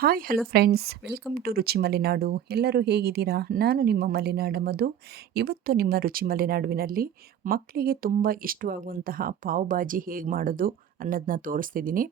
Hi hello friends welcome to Ruchi Malenadu ಎಲ್ಲರೂ ಹೇಗಿದ್ದೀರಾ? ನಾನು ನಿಮ್ಮ ಮಲೆನಾಡ ಮಧು. ಇವತ್ತು ನಿಮ್ಮ ರುಚಿ ಮಲೆನಾಡುವಿನಲ್ಲಿ ಮಕ್ಕಳಿಗೆ ತುಂಬ ಇಷ್ಟವಾಗುವಂತಹ ಪಾವ್ ಭಾಜಿ ಹೇಗೆ ಮಾಡೋದು ಅನ್ನೋದನ್ನ ತೋರಿಸ್ತಿದ್ದೀನಿ.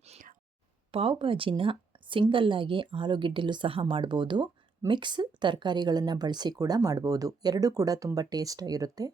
ಪಾವ್ ಭಾಜಿನ ಸಿಂಗಲ್ಲಾಗಿ ಆಲೂಗೆಡ್ಡೆಲೂ ಸಹ ಮಾಡ್ಬೋದು. ಮಿಕ್ಸ್ ತರಕಾರಿಗಳನ್ನು ಬಳಸಿ ಕೂಡ ಮಾಡ್ಬೋದು. ಎರಡೂ ಕೂಡ ತುಂಬ ಟೇಸ್ಟಾಗಿರುತ್ತೆ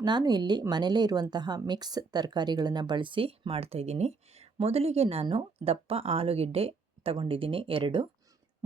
ನಾನು ಇಲ್ಲಿ ಮನೆಯಲ್ಲೇ ಇರುವಂತಹ ಮಿಕ್ಸ್ ತರಕಾರಿಗಳನ್ನು ಬಳಸಿ ಮಾಡ್ತಾಯಿದ್ದೀನಿ ಮೊದಲಿಗೆ ನಾನು ದಪ್ಪ ಆಲೂಗೆಡ್ಡೆ ತಗೊಂಡಿದ್ದೀನಿ ಎರಡು.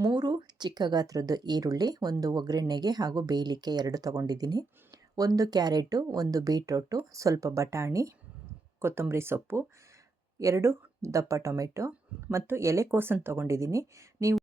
ಮೂರು ಚಿಕ್ಕ ಗಾತ್ರದ ಈರುಳ್ಳಿ, ಒಂದು ಒಗ್ಗರಣೆಗೆ ಹಾಗೂ ಬೇಯಲಿಕ್ಕೆ ಎರಡು ತಗೊಂಡಿದ್ದೀನಿ. ಒಂದು ಕ್ಯಾರೆಟು, ಒಂದು ಬೀಟ್ರೋಟು, ಸ್ವಲ್ಪ ಬಟಾಣಿ, ಕೊತ್ತಂಬರಿ ಸೊಪ್ಪು, ಎರಡು ದಪ್ಪ ಟೊಮೆಟೊ ಮತ್ತು ಎಲೆಕೋಸನ್ನು ತೊಗೊಂಡಿದ್ದೀನಿ. ನೀವು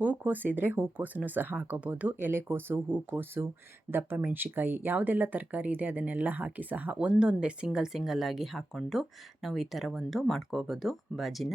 ಹೂಕೋಸಿದ್ರೆ ಹೂಕೋಸನ್ನು ಸಹ ಹಾಕೋಬೋದು ಎಲೆಕೋಸು ಹೂಕೋಸು ದಪ್ಪ ಮೆಣಸಿಕಾಯಿ ಯಾವುದೆಲ್ಲ ತರಕಾರಿ ಇದೆ ಅದನ್ನೆಲ್ಲ ಹಾಕಿ ಸಹ ಒಂದೊಂದೇ ಸಿಂಗಲ್ ಸಿಂಗಲ್ ಆಗಿ ಹಾಕ್ಕೊಂಡು ನಾವು ಈ ಥರ ಒಂದು ಮಾಡ್ಕೋಬೋದು ಬಾಜಿನ.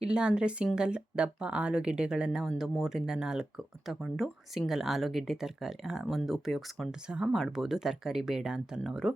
ಇಲ್ಲ ಅಂದರೆ ಸಿಂಗಲ್ ದಪ್ಪ ಆಲೂಗೆಡ್ಡೆಗಳನ್ನು ಒಂದು ಮೂರರಿಂದ ನಾಲ್ಕು ತಗೊಂಡು ಸಿಂಗಲ್ ಆಲೂಗೆಡ್ಡೆ ತರಕಾರಿ ಒಂದು ಉಪಯೋಗಿಸ್ಕೊಂಡು ಸಹ ಮಾಡ್ಬೋದು. ತರಕಾರಿ ಬೇಡ ಅಂತನ್ನೋರು.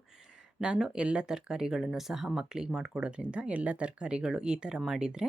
ನಾನು ಎಲ್ಲ ತರಕಾರಿಗಳನ್ನು ಸಹ ಮಕ್ಕಳಿಗೆ ಮಾಡಿಕೊಡೋದ್ರಿಂದ ಎಲ್ಲ ತರಕಾರಿಗಳು ಈ ಥರ ಮಾಡಿದರೆ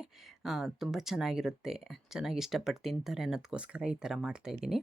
ತುಂಬ ಚೆನ್ನಾಗಿರುತ್ತೆ. ಚೆನ್ನಾಗಿ ಇಷ್ಟಪಟ್ಟು ತಿಂತಾರೆ ಅನ್ನೋದಕ್ಕೋಸ್ಕರ ಈ ಥರ ಮಾಡ್ತಾಯಿದ್ದೀನಿ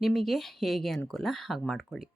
ನಿಮಗೆ ಹೇಗೆ ಅನುಕೂಲ ಹಾಗೆ ಮಾಡ್ಕೊಳ್ಳಿ.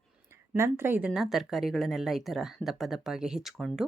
ನಂತರ ಇದನ್ನು ತರಕಾರಿಗಳನ್ನೆಲ್ಲ ಈ ಥರ ದಪ್ಪ ದಪ್ಪಾಗಿ ಹೆಚ್ಕೊಂಡು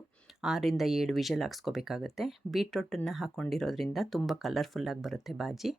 ಆರಿಂದ ಏಳು ವಿಷಲ್ ಹಾಕ್ಸ್ಕೋಬೇಕಾಗುತ್ತೆ. ಬೀಟ್ರೋಟನ್ನು ಹಾಕ್ಕೊಂಡಿರೋದ್ರಿಂದ ತುಂಬ ಕಲರ್ಫುಲ್ಲಾಗಿ ಬರುತ್ತೆ ಬಾಜಿ.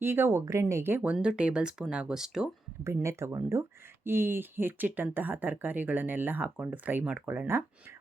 ಈಗ ಒಗ್ಗರಣೆಗೆ ಒಂದು ಟೇಬಲ್ ಸ್ಪೂನ್ ಆಗೋಷ್ಟು ಬೆಣ್ಣೆ ತಗೊಂಡು, ಈ ಹೆಚ್ಚಿಟ್ಟಂತಹ ತರಕಾರಿಗಳನ್ನೆಲ್ಲ ಹಾಕ್ಕೊಂಡು ಫ್ರೈ ಮಾಡ್ಕೊಳ್ಳೋಣ.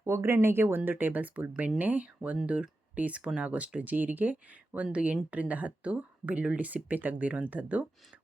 ಒಗ್ಗರಣೆಗೆ ಒಂದು ಟೇಬಲ್ ಸ್ಪೂನ್ ಬೆಣ್ಣೆ, ಒಂದು ಟೀ ಸ್ಪೂನ್ ಆಗೋಷ್ಟು ಜೀರಿಗೆ, ಒಂದು ಎಂಟರಿಂದ ಹತ್ತು ಬೆಳ್ಳುಳ್ಳಿ ಸಿಪ್ಪೆ ತೆಗೆದಿರುವಂಥದ್ದು,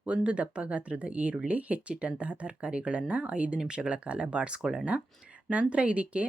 ಒಂದು ದಪ್ಪ ಗಾತ್ರದ ಈರುಳ್ಳಿ, ಹೆಚ್ಚಿಟ್ಟಂತಹ ತರಕಾರಿಗಳನ್ನು ಐದು ನಿಮಿಷಗಳ ಕಾಲ ಬಾಡಿಸ್ಕೊಳ್ಳೋಣ. ನಂತರ ಇದಕ್ಕೆ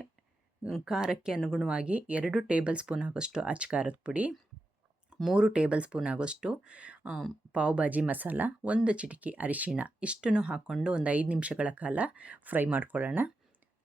ಖಾರಕ್ಕೆ ಅನುಗುಣವಾಗಿ ಎರಡು ಟೇಬಲ್ ಸ್ಪೂನ್ ಆಗೋಷ್ಟು ಅಚ್ಚ ಖಾರದ ಪುಡಿ, ಮೂರು ಟೇಬಲ್ ಸ್ಪೂನ್ ಆಗೋಷ್ಟು ಪಾವ್ ಭಾಜಿ ಮಸಾಲ, ಒಂದು ಚಿಟಿಕೆ ಅರಿಶಿಣ, ಇಷ್ಟನ್ನು ಹಾಕ್ಕೊಂಡು ಒಂದು ಐದು ನಿಮಿಷಗಳ ಕಾಲ ಫ್ರೈ ಮಾಡ್ಕೊಳ್ಳೋಣ.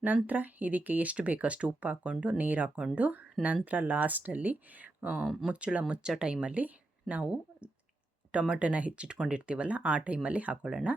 ನಂತರ ಇದಕ್ಕೆ ಎಷ್ಟು ಬೇಕಷ್ಟು ಉಪ್ಪು ಹಾಕ್ಕೊಂಡು ನೀರು ಹಾಕ್ಕೊಂಡು ನಂತರ ಲಾಸ್ಟಲ್ಲಿ ಮುಚ್ಚಳ ಮುಚ್ಚೋ ಟೈಮಲ್ಲಿ ನಾವು ಟೊಮೊಟೊನ ಹೆಚ್ಚಿಟ್ಕೊಂಡಿರ್ತೀವಲ್ಲ, ಆ ಟೈಮಲ್ಲಿ ಹಾಕ್ಕೊಳ್ಳೋಣ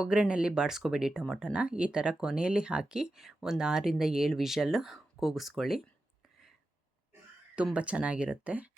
ಒಗ್ಗರಣೆಯಲ್ಲಿ ಬಾಡಿಸ್ಕೋಬೇಡಿ ಟೊಮೊಟೊನ. ಈ ಥರ ಕೊನೆಯಲ್ಲಿ ಹಾಕಿ ಒಂದು ಆರರಿಂದ ಏಳು ವಿಷಲ್ಲು ಕೂಗಿಸ್ಕೊಳ್ಳಿ. ತುಂಬ ಚೆನ್ನಾಗಿರುತ್ತೆ.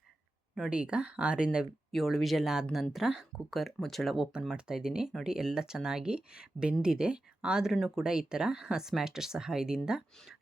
ನೋಡಿ ಈಗ ಆರಿಂದ ಏಳು ವಿಷಲ್ ಆದ ನಂತರ ಕುಕ್ಕರ್ ಮುಚ್ಚಳ ಓಪನ್ ಮಾಡ್ತಾ ಇದ್ದೀನಿ. ನೋಡಿ ಎಲ್ಲ ಚೆನ್ನಾಗಿ ಬೆಂದಿದೆ. ಆದ್ರೂ ಕೂಡ ಈ ಥರ ಸ್ಮ್ಯಾಟರ್ ಸಹಾಯದಿಂದ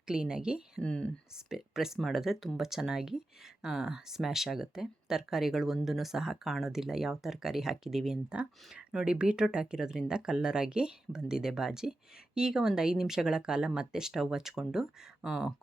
ಕ್ಲೀನಾಗಿ ಸ್ಪೆ ಪ್ರೆಸ್ ಮಾಡಿದ್ರೆ ತುಂಬ ಚೆನ್ನಾಗಿ ಸ್ಮ್ಯಾಶ್ ಆಗುತ್ತೆ. ತರಕಾರಿಗಳು ಒಂದೂ ಸಹ ಕಾಣೋದಿಲ್ಲ. ಯಾವ ತರಕಾರಿ ಹಾಕಿದ್ದೀವಿ ಅಂತ. ನೋಡಿ ಬೀಟ್ರೂಟ್ ಹಾಕಿರೋದ್ರಿಂದ ಕಲ್ಲರಾಗಿ ಬಂದಿದೆ ಬಾಜಿ. ಈಗ ಒಂದು ಐದು ನಿಮಿಷಗಳ ಕಾಲ ಮತ್ತೆ ಸ್ಟವ್ ಹಚ್ಕೊಂಡು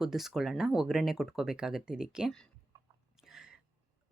ಕುದಿಸ್ಕೊಳ್ಳೋಣ. ಒಗ್ಗರಣೆ ಕೊಟ್ಕೋಬೇಕಾಗತ್ತೆ ಇದಕ್ಕೆ.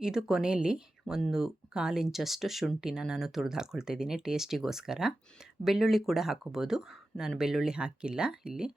ಇದು ಕೊನೆಯಲ್ಲಿ ಒಂದು ಕಾಲು ಇಂಚಷ್ಟು ಶುಂಠಿನ ನಾನು ತುರಿದು ಹಾಕ್ಕೊಳ್ತಿದ್ದೀನಿ ಟೇಸ್ಟಿಗೋಸ್ಕರ. ಬೆಳ್ಳುಳ್ಳಿ ಕೂಡ ಹಾಕೋಬೋದು. ನಾನು ಬೆಳ್ಳುಳ್ಳಿ ಹಾಕಿಲ್ಲ ಇಲ್ಲಿ.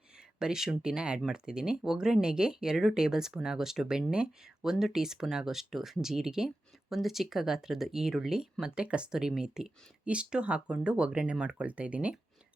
ಬರೀ ಶುಂಠಿನ ಆ್ಯಡ್ ಮಾಡ್ತಿದ್ದೀನಿ. ಒಗ್ಗರಣೆಗೆ ಎರಡು ಟೇಬಲ್ ಸ್ಪೂನ್ ಆಗೋಷ್ಟು ಬೆಣ್ಣೆ, ಒಂದು ಟೀ ಸ್ಪೂನ್ ಆಗೋಷ್ಟು ಜೀರಿಗೆ, ಒಂದು ಚಿಕ್ಕ ಗಾತ್ರದ ಈರುಳ್ಳಿ ಮತ್ತು ಕಸ್ತೂರಿ ಮೇಥಿ ಇಷ್ಟು ಹಾಕ್ಕೊಂಡು ಒಗ್ಗರಣೆ ಮಾಡ್ಕೊಳ್ತಾ ಇದ್ದೀನಿ.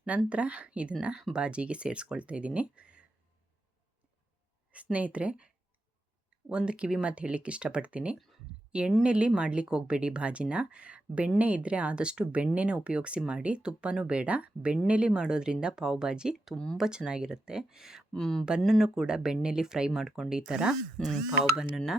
ನಂತರ ಇದನ್ನು ಬಾಜಿಗೆ ಸೇರಿಸ್ಕೊಳ್ತಾ ಇದ್ದೀನಿ. ಸ್ನೇಹಿತರೆ, ಒಂದು ಕಿವಿ ಮಾತು ಹೇಳಲಿಕ್ಕೆ ಇಷ್ಟಪಡ್ತೀನಿ. ಎಣ್ಣೆಲಿ ಮಾಡ್ಲಿಕ್ಕೆ ಹೋಗಬೇಡಿ ಭಾಜಿನ. ಬೆಣ್ಣೆ ಇದ್ದರೆ ಆದಷ್ಟು ಬೆಣ್ಣೆನ ಉಪಯೋಗಿಸಿ ಮಾಡಿ, ತುಪ್ಪನೂ ಬೇಡ. ಬೆಣ್ಣೆಲಿ ಮಾಡೋದ್ರಿಂದ ಪಾವ್ ಭಾಜಿ ತುಂಬ ಚೆನ್ನಾಗಿರುತ್ತೆ. ಬನ್ನನ್ನು ಕೂಡ ಬೆಣ್ಣೆಲಿ ಫ್ರೈ ಮಾಡ್ಕೊಂಡು ಈ ಥರ ಪಾವ್ ಬನ್ನನ್ನು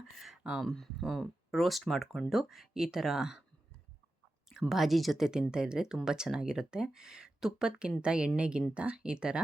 ರೋಸ್ಟ್ ಮಾಡಿಕೊಂಡು ಈ ಥರ ಭಾಜಿ ಜೊತೆ ತಿಂತಾಯಿದ್ರೆ ತುಂಬ ಚೆನ್ನಾಗಿರುತ್ತೆ. ತುಪ್ಪದಕ್ಕಿಂತ ಎಣ್ಣೆಗಿಂತ ಈ ಥರ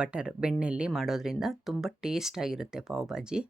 ಬಟರ್ ಬೆಣ್ಣೆಯಲ್ಲಿ ಮಾಡೋದ್ರಿಂದ ತುಂಬ ಟೇಸ್ಟಾಗಿರುತ್ತೆ ಪಾವ್ ಭಾಜಿ.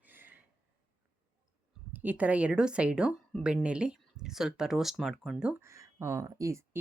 ಈ ಥರ ಎರಡೂ ಸೈಡು ಬೆಣ್ಣೆಲಿ ಸ್ವಲ್ಪ ರೋಸ್ಟ್ ಮಾಡಿಕೊಂಡು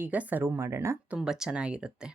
ಈಗ ಸರ್ವ್ ಮಾಡೋಣ. ತುಂಬ ಚೆನ್ನಾಗಿರುತ್ತೆ.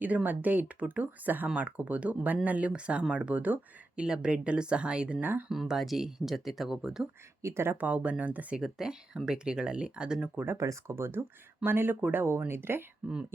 ಇದ್ರ ಮಧ್ಯೆ ಇಟ್ಬಿಟ್ಟು ಸಹ ಮಾಡ್ಕೋಬೋದು. ಬನ್ನಲ್ಲೂ ಸಹ ಮಾಡ್ಬೋದು. ಇಲ್ಲ ಬ್ರೆಡ್ಡಲ್ಲೂ ಸಹ ಇದನ್ನು ಬಾಜಿ ಜೊತೆ ತಗೋಬೋದು. ಈ ಥರ ಪಾವ್ ಬನ್ನು ಅಂತ ಸಿಗುತ್ತೆ ಬೇಕ್ರಿಗಳಲ್ಲಿ. ಅದನ್ನು ಕೂಡ ಬಳಸ್ಕೋಬೋದು. ಮನೇಲೂ ಕೂಡ ಓವನ್ ಇದ್ದರೆ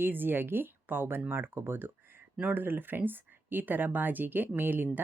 ಈಸಿಯಾಗಿ ಪಾವ್ ಬನ್ ಮಾಡ್ಕೋಬೋದು. ನೋಡಿದ್ರಲ್ಲ ಫ್ರೆಂಡ್ಸ್, ಈ ಥರ ಬಾಜಿಗೆ ಮೇಲಿಂದ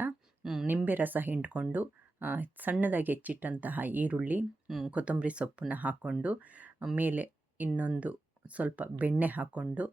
ನಿಂಬೆ ರಸ ಹಿಂಡ್ಕೊಂಡು ಸಣ್ಣದಾಗಿ ಹೆಚ್ಚಿಟ್ಟಂತಹ ಈರುಳ್ಳಿ ಕೊತ್ತಂಬರಿ ಸೊಪ್ಪನ್ನು ಹಾಕ್ಕೊಂಡು ಮೇಲೆ ಇನ್ನೊಂದು ಸ್ವಲ್ಪ ಬೆಣ್ಣೆ ಹಾಕ್ಕೊಂಡು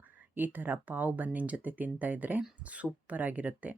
ಈ ಥರ ಪಾವು ಬನ್ನಿನ ಜೊತೆ ತಿಂತಾಯಿದ್ರೆ ಸೂಪರಾಗಿರುತ್ತೆ.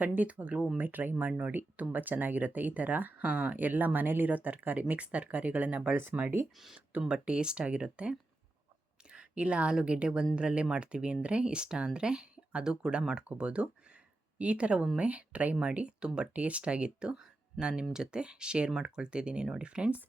ಖಂಡಿತವಾಗ್ಲೂ ಒಮ್ಮೆ ಟ್ರೈ ಮಾಡಿ ನೋಡಿ, ತುಂಬ ಚೆನ್ನಾಗಿರುತ್ತೆ. ಈ ಥರ ಎಲ್ಲ ಮನೇಲಿರೋ ತರಕಾರಿ, ಮಿಕ್ಸ್ ತರಕಾರಿಗಳನ್ನು ಬಳಸಿ ಮಾಡಿ ತುಂಬ ಟೇಸ್ಟಾಗಿರುತ್ತೆ ಇಲ್ಲ, ಆಲೂಗೆಡ್ಡೆ ಒಂದರಲ್ಲೇ ಮಾಡ್ತೀವಿ ಅಂದರೆ ಇಷ್ಟ ಅಂದರೆ ಅದು ಕೂಡ ಮಾಡ್ಕೋಬೋದು. ಈ ಥರ ಒಮ್ಮೆ ಟ್ರೈ ಮಾಡಿ ತುಂಬ ಟೇಸ್ಟಾಗಿತ್ತು ನಾನು ನಿಮ್ಮ ಜೊತೆ ಶೇರ್ ಮಾಡ್ಕೊಳ್ತಿದ್ದೀನಿ ನೋಡಿ ಫ್ರೆಂಡ್ಸ್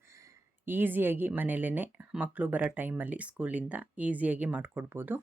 ಈಸಿಯಾಗಿ ಮನೆಯಲ್ಲೇ ಮಕ್ಕಳು ಬರೋ ಟೈಮಲ್ಲಿ ಸ್ಕೂಲಿಂದ ಈಸಿಯಾಗಿ ಮಾಡಿಕೊಡ್ಬೋದು.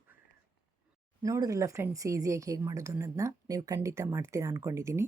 ನೋಡಿದ್ರಲ್ಲ ಫ್ರೆಂಡ್ಸ್ ಈಸಿಯಾಗಿ ಹೇಗೆ ಮಾಡೋದು ಅನ್ನೋದನ್ನ ನೀವು ಖಂಡಿತ ಮಾಡ್ತೀರಾ ಅಂದ್ಕೊಂಡಿದ್ದೀನಿ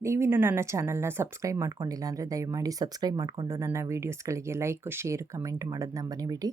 ನೀವಿನ್ನು ನನ್ನ ಚಾನಲ್ನ ಸಬ್ಸ್ಕ್ರೈಬ್ ಮಾಡ್ಕೊಂಡಿಲ್ಲ ಅಂದರೆ ದಯಮಾಡಿ ಸಬ್ಸ್ಕ್ರೈಬ್ ಮಾಡಿಕೊಂಡು ನನ್ನ ವೀಡಿಯೋಸ್ಗಳಿಗೆ ಲೈಕ್ ಶೇರ್ ಕಮೆಂಟ್ ಮಾಡೋದನ್ನ ಮನೆಬಿಡಿ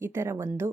ಈ ಥರ ಒಂದು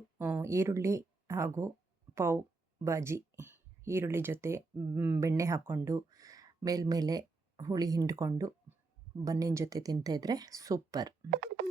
ಈರುಳ್ಳಿ ಹಾಗೂ ಪಾವ್ ಬಾಜಿ ಈರುಳ್ಳಿ ಜೊತೆ ಬೆಣ್ಣೆ ಹಾಕ್ಕೊಂಡು, ಮೇಲ್ಮೇಲೆ ಹುಳಿ ಹಿಂಡ್ಕೊಂಡು ಬನ್ನಿನ ಜೊತೆ ತಿಂತಾಯಿದ್ರೆ super.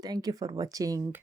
Thank you for watching